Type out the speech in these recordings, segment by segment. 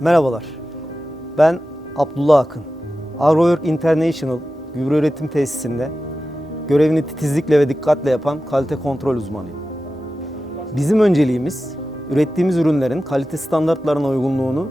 Merhabalar. Ben Abdullah Akın. Agrowork International gübre üretim tesisinde görevini titizlikle ve dikkatle yapan kalite kontrol uzmanıyım. Bizim önceliğimiz ürettiğimiz ürünlerin kalite standartlarına uygunluğunu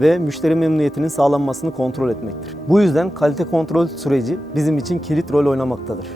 ve müşteri memnuniyetinin sağlanmasını kontrol etmektir. Bu yüzden kalite kontrol süreci bizim için kilit rol oynamaktadır.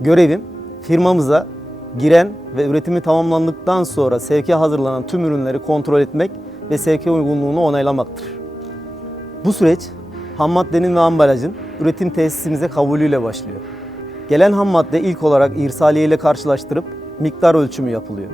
Görevim firmamıza giren ve üretimi tamamlandıktan sonra sevkiye hazırlanan tüm ürünleri kontrol etmek ve sevkiye uygunluğunu onaylamaktır. Bu süreç ham maddenin ve ambalajın üretim tesisimize kabulüyle başlıyor. Gelen ham madde ilk olarak irsaliye ile karşılaştırıp miktar ölçümü yapılıyor.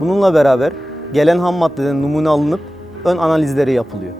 Bununla beraber gelen ham maddeden numune alınıp ön analizleri yapılıyor.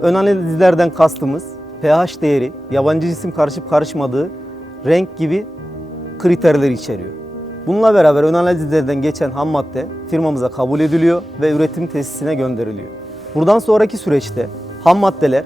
Ön analizlerden kastımız pH değeri, yabancı cisim karışıp karışmadığı, renk gibi kriterleri içeriyor. Bununla beraber ön analizlerden geçen ham madde firmamıza kabul ediliyor ve üretim tesisine gönderiliyor. Buradan sonraki süreçte ham maddeler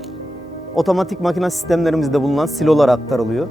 otomatik makine sistemlerimizde bulunan silolara aktarılıyor.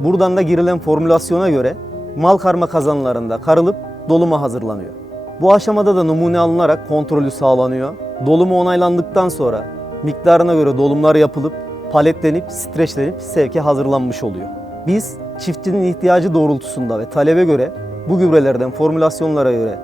Buradan da girilen formülasyona göre mal karma kazanlarında karılıp doluma hazırlanıyor. Bu aşamada da numune alınarak kontrolü sağlanıyor. Dolumu onaylandıktan sonra miktarına göre dolumlar yapılıp paletlenip streçlenip sevke hazırlanmış oluyor. Biz çiftçinin ihtiyacı doğrultusunda ve talebe göre bu gübrelerden formülasyonlara göre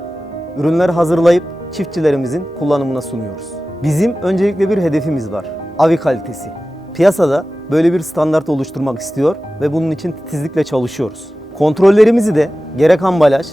ürünler hazırlayıp çiftçilerimizin kullanımına sunuyoruz. Bizim öncelikle bir hedefimiz var. Avi kalitesi. Piyasada böyle bir standart oluşturmak istiyor ve bunun için titizlikle çalışıyoruz. Kontrollerimizi de gerek ambalaj,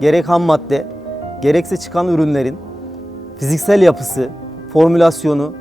gerek ham madde, gerekse çıkan ürünlerin fiziksel yapısı, formülasyonu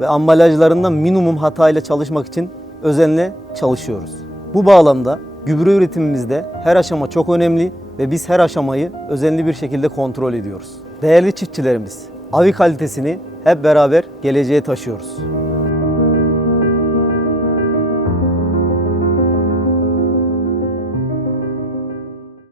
ve ambalajlarında minimum hatayla çalışmak için özenle çalışıyoruz. Bu bağlamda gübre üretimimizde her aşama çok önemli ve biz her aşamayı özenli bir şekilde kontrol ediyoruz. Değerli çiftçilerimiz, avi kalitesini hep beraber geleceğe taşıyoruz.